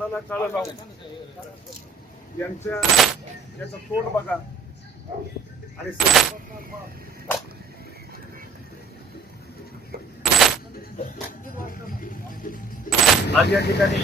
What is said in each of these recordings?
काळं लावून यांच्या याचं तोंड बघा. आणि आज या ठिकाणी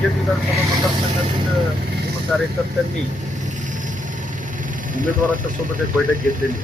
जे विधानसभा मतदारसंघातील कार्यकर्त्यांनी उमेदवाराच्या सोबत एक बैठक घेतलेली.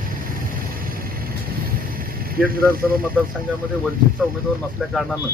केज विधानसभा मतदारसंघामध्ये वंचितचा उमेदवार नसल्या कारणानं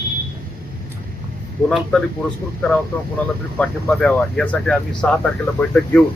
कोणाला तरी पुरस्कृत करावा किंवा कोणाला तरी पाठिंबा द्यावा यासाठी आम्ही सहा तारखेला बैठक घेऊन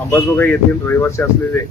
अंबाजोगाई येथील रहिवासी असलेले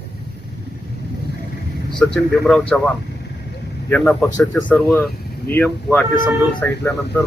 सचिन भीमराव चव्हाण यांना पक्षाचे सर्व नियम व अटी समजून सांगितल्यानंतर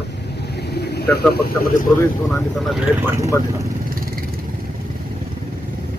त्यांचा पक्षामध्ये प्रवेश घेऊन आम्ही त्यांना जाहीर पाठिंबा दिला.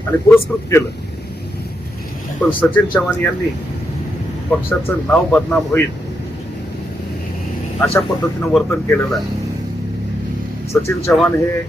आणि पुरस्कृत केलं. पण सचिन चव्हाण यांनी पक्षाचं नाव बदनाम होईल अशा पद्धतीनं वर्तन केलेलं आहे. सचिन चव्हाण हे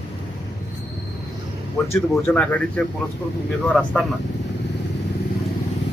वंचित बहुजन आघाडीचे पुरस्कृत उमेदवार असताना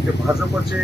ते भाजपचे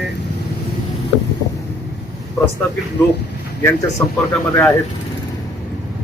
प्रस्थापित लोक यांच्या संपर्कामध्ये आहेत.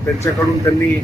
त्यांच्याकडून त्यांनी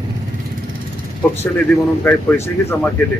पक्षनिधी म्हणून काही पैसेही जमा केले.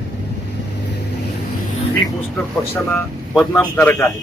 ही गोष्ट पक्षाला बदनामकारक आहे.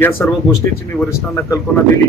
या सर्व गोष्टीची मी वरिष्ठांना कल्पना दिली.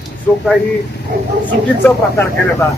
जो काही चुकीचा प्रकार केलेला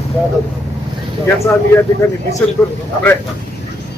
याचा आम्ही या ठिकाणी निषेध करतो अरे,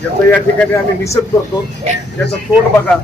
याचा या ठिकाणी आम्ही निषेध करतो. याचा तोंड बघा.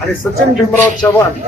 आणि सचिन भीमराव चव्हाण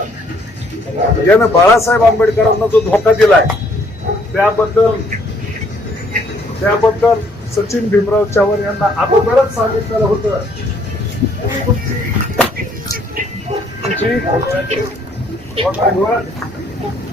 यानं बाळासाहेब आंबेडकरांना जो धोका दिलाय त्याबद्दल त्याबद्दल सचिन भीमराव चव्हाण यांना अगोदरच सांगितलेलं होतं. तुमची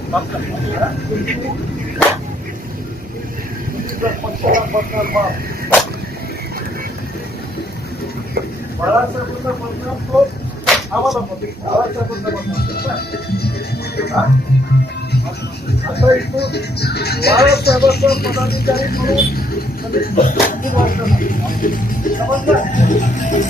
तुमची बाळासाहेबांचा बदनाम तो आम्हाला मध्ये बाळासाहेबांचा बदनाम आता इथून बाळासाहेबांचा पदाधिकारी म्हणून समजलं? समजलं?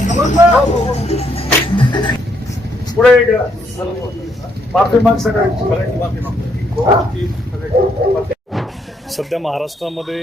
पुढे इकडं. माफी माग पुढे माफी माग सध्या महाराष्ट्रामध्ये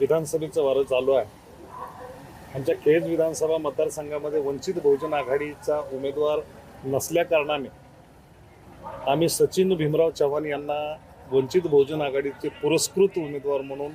विधानसभेचं वारं चालू आहे. आमच्या केज विधानसभा मतदारसंघामध्ये वंचित बहुजन आघाडीचा उमेदवार नसल्या कारणाने आम्ही सचिन भीमराव चव्हाण यांना वंचित बहुजन आघाडीचे पुरस्कृत उमेदवार म्हणून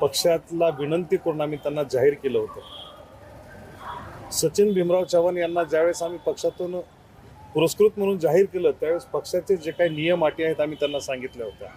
पक्षातला विनंती करून आम्ही त्यांना जाहीर केलं होतं. सचिन भीमराव चव्हाण यांना ज्यावेळेस आम्ही पक्षातून पुरस्कृत म्हणून जाहीर केलं त्यावेळेस पक्षाचे जे काही नियम अटी आहेत आम्ही त्यांना सांगितल्या होत्या.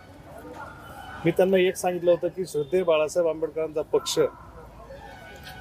मी त्यांना एक सांगितलं होतं की श्रद्धे बाळासाहेब आंबेडकरांचा पक्ष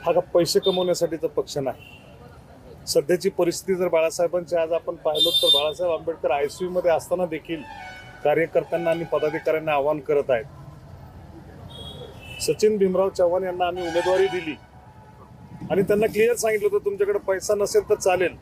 हा का पैसे कमवण्यासाठीचा पक्ष नाही. सध्याची परिस्थिती जर बाळासाहेबांची आज आपण पाहिलो तर बाळासाहेब आंबेडकर आय सी मध्ये असताना देखील कार्यकर्त्यांना आणि पदाधिकाऱ्यांना आवाहन करत आहेत. सचिन भीमराव चव्हाण यांना आम्ही उमेदवारी दिली. आणि त्यांना क्लिअर सांगितलं होतं तुमच्याकडे पैसा नसेल तर चालेल.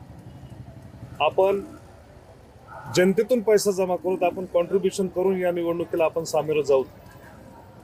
आपण जनतेतून पैसा जमा करू तर आपण कॉन्ट्रीब्युशन करून या निवडणुकीला आपण सामील जाऊ.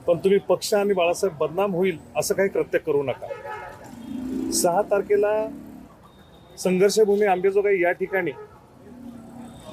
पण तुम्ही पक्ष आणि बाळासाहेब बदनाम होईल असं काही कृत्य करू नका. सहा तारखेला संघर्षभूमी आंबेजोगाई या ठिकाणी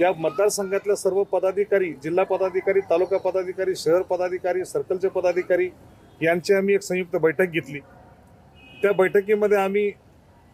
या मतदारसंघातल्या सर्व पदाधिकारी जिल्हा पदाधिकारी तालुका पदाधिकारी शहर पदाधिकारी सर्कलचे पदाधिकारी यांची आम्ही एक संयुक्त बैठक घेतली. त्या बैठकीमध्ये आम्ही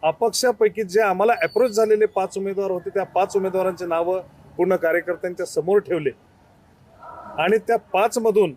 अपक्षापैकी जे आम्हाला अप्रोच झालेले पाच उमेदवार होते त्या पाच उमेदवारांची नावं पूर्ण कार्यकर्त्यांच्या समोर ठेवले. आणि त्या पाचमधून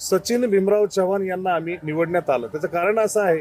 सचिन भीमराव चव्हाण यांना आम्ही निवडण्यात आलं. त्याचं कारण असं आहे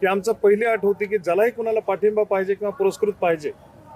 की आमचं पहिली अट होती की ज्यालाही कुणाला पाठिंबा पाहिजे किंवा पुरस्कृत पाहिजे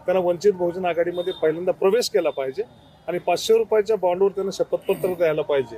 त्यांना वंचित बहुजन आघाडीमध्ये पहिल्यांदा प्रवेश केला पाहिजे आणि पाचशे रुपयाच्या बॉन्डवर त्यांना शपथपत्र द्यायला पाहिजे.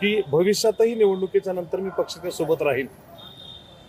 की भविष्यातही निवडणुकीच्या नंतर मी पक्षाच्या सोबत राहील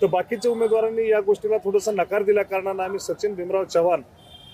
तर बाकीच्या उमेदवारांनी या गोष्टीला थोडासा नकार दिल्या कारणानं आम्ही सचिन भीमराव चव्हाण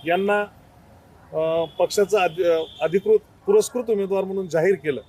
यांना पक्षाचा अधिकृत पुरस्कृत उमेदवार म्हणून जाहीर केलं.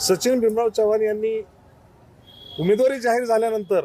सचिन भीमराव चव्हाण यांनी उमेदवारी जाहीर झाल्यानंतर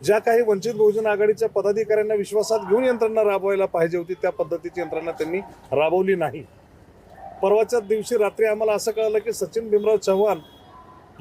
ज्या काही वंचित बहुजन आघाडीच्या पदाधिकाऱ्यांना विश्वासात घेऊन यंत्रणा राबवायला पाहिजे होती त्या पद्धतीची यंत्रणा त्यांनी राबवली नाही. परवाच्या दिवशी रात्री आम्हाला असं कळलं की सचिन भीमराव चव्हाण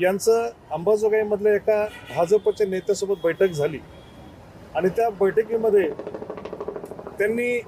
यांचं अंबाजोगाईमधल्या एका भाजपच्या नेत्यासोबत बैठक झाली. आणि त्या बैठकीमध्ये त्यांनी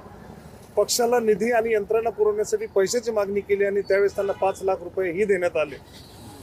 पक्षाला निधी आणि यंत्रणा पुरवण्यासाठी पैशाची मागणी केली आणि त्यावेळेस त्यांना पाच लाख रुपये ही देण्यात आले.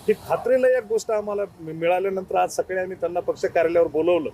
ही खात्रीला एक गोष्ट आम्हाला मिळाल्यानंतर आज सकाळी आम्ही त्यांना पक्ष कार्यालयावर बोलवलं.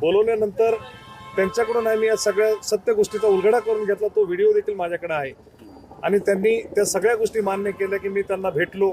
बोलवल्यानंतर त्यांच्याकडून आम्ही या सगळ्या सत्य गोष्टीचा उलगडा करून घेतला. तो व्हिडिओ देखील माझ्याकडे आहे. आणि त्यांनी त्या सगळ्या गोष्टी मान्य केल्या की मी त्यांना भेटलो.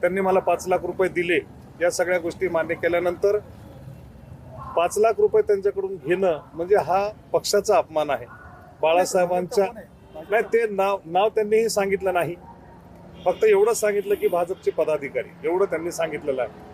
त्यांनी मला पाच लाख रुपये दिले. या सगळ्या गोष्टी मान्य केल्यानंतर पाच लाख रुपये त्यांच्याकडून घेणं म्हणजे हा पक्षाचा अपमान आहे. बाळासाहेबांच्या नाही ते नाव नाव त्यांनीही सांगितलं नाही. फक्त एवढंच सांगितलं की भाजपचे पदाधिकारी एवढं त्यांनी सांगितलेलं आहे.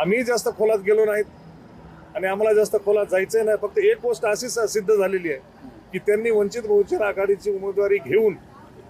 आम्ही जास्त खोलात गेलो नाहीत आणि आम्हाला जास्त खोलात जायचंय नाही. फक्त एक गोष्ट अशी सिद्ध झालेली आहे की त्यांनी वंचित बहुजन आघाडीची उमेदवारी घेऊन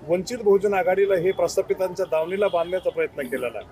वंचित बहुजन आघाडीला हे प्रस्थापितांच्या दावणीला बांधण्याचा प्रयत्न केलेला आहे.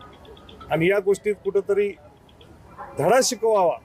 आणि या गोष्टीत कुठंतरी धडा शिकवावा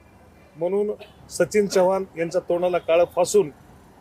म्हणून सचिन चव्हाण यांच्या तोंडाला काळं फासून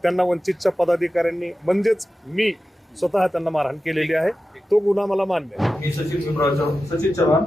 त्यांना वंचितच्या पदाधिकाऱ्यांनी म्हणजेच मी स्वतः त्यांना मारहाण केलेली आहे. तो गुन्हा मला मान्य आहे. मी सचिन भीमराव चव्हाण सचिन चव्हाण.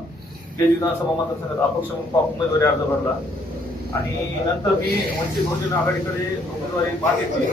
ते विधानसभा मतदारसंघात अपक्ष म्हणून उमेदवारी अर्ज भरला. आणि नंतर मी वंचित बहुजन आघाडीकडे उमेदवारी मागितली.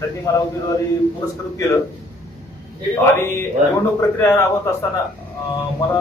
त्यांनी मला उमेदवारी पुरस्कृत केलं. आणि निवडणूक प्रक्रिया राबवत असताना मला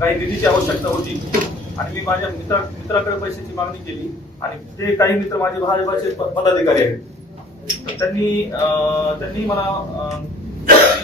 काही निधीची आवश्यकता होती. आणि मी माझ्या मित्रा मित्राकडे पैशाची मागणी केली. आणि ते काही मित्र माझे भाजपाचे पदाधिकारी आहेत. तर त्यांनी त्यांनी मला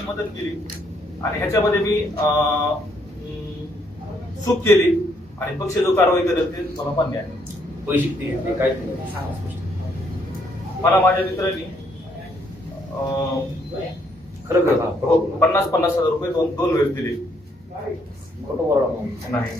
मदत केली. आणि ह्याच्यामध्ये मी चूक केली. आणि पक्ष जो कारवाई करेल ते मला मान्य आहे. पैसे काय मला माझ्या मित्रांनी खरं खरं हो, पन्नास पन्नास हजार रुपये दोन दोन वेळेस दिले. नाही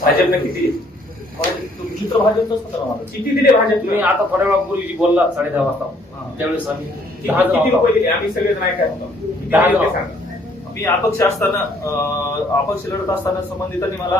भाजपने किती मित्र भाजपचाच होता ना किती दिले भाजप तुम्ही आता थोड्या वेळापूर्वी जी बोलला साडे दहा वाजता त्यावेळेस आम्ही किती किती रुपये दिले आम्ही सगळे नाही काय मी अपक्ष असताना अपक्ष लढत असताना संबंधितांनी मला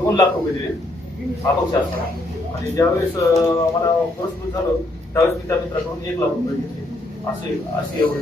दोन लाख रुपये दिले अपक्ष असताना आणि ज्यावेळेस मला पुरस्कृत झालं. त्यावेळेस मी त्या मित्राकडून एक लाख रुपये घेतले असे असे एवढे.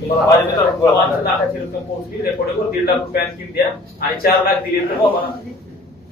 तुम्हाला माझ्या मित्राकडून पाच लाखाची रक्कम पोहोचली रेकॉर्डवर दीड लाख रुपये आणखी द्या आणि चार लाख दिले तर मला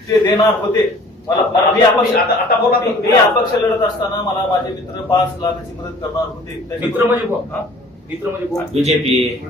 ते देणार होते. मला मला मी अपक्ष आता- आता बोला मी- मी अपक्ष लढत असताना मला माझे मित्र पाच लाखाची मदत करणार होते. मित्र म्हणजे कोण? मित्र म्हणजे कोण? बीजेपी.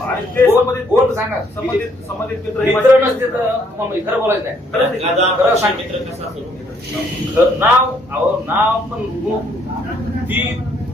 आणि ते संबंधित कोण? सांगा. संबंधित संबंधित मित्र मित्र नसते तर तुम्हाला माहिती- खरं बोलायचं खरंच. खरं सांग मित्र नाव अहो नाव पण ती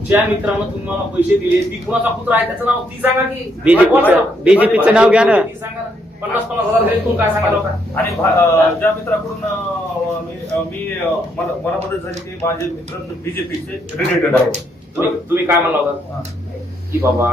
ज्या मित्रानं तुम्हाला पैसे दिले ती कुणाचा पुत्र आहे त्याचं नाव ती सांगा की. BJP चं- कोणाचं? BJP चं नाव घ्या ना. ती सांगा पन्नास पन्नास हजार दिले कोण काय सांगायला होता? आणि भा- ज्या मित्राकडून अं, मी अं, मी अं, मला मला मदत झाली ते माझे मित्र बीजेपीचे रिलेटेड आहेत. तुम्ही तुम्ही काय म्हणला होता? की बाबा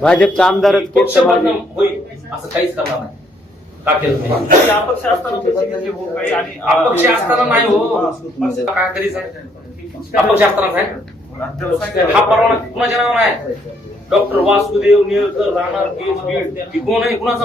भाजपचा आमदार पक्ष बदनाम होईल असं काहीच करणार नाही. का केलं तुम्ही? आणि अपक्ष असताना पैसे घेतले हो काही आणि अपक्ष असताना नाही हो. काय कधी अपक्ष असताना नाही? हा परवाना कुणाच्या नावावर आहे? डॉक्टर वासुदेव निळकर राहणार केस बीड कोण आहे? कुणाचा